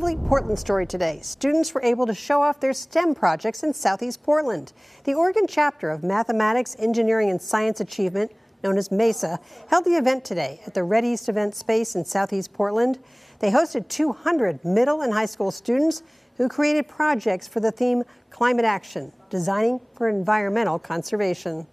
Portland story today. Students were able to show off their STEM projects in Southeast Portland. The Oregon chapter of Mathematics, Engineering, and Science Achievement, known as MESA, held the event today at the Redd East Event Space in Southeast Portland. They hosted 200 middle and high school students who created projects for the theme Climate Action, Designing for Environmental Conservation.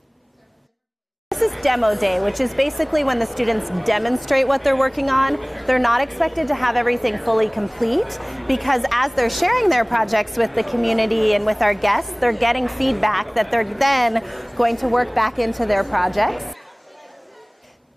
Is demo day, which is basically when the students demonstrate what they're working on. They're not expected to have everything fully complete because as they're sharing their projects with the community and with our guests, they're getting feedback that they're then going to work back into their projects.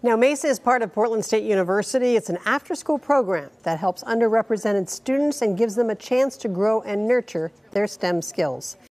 Now, MESA is part of Portland State University. It's an after school program that helps underrepresented students and gives them a chance to grow and nurture their STEM skills.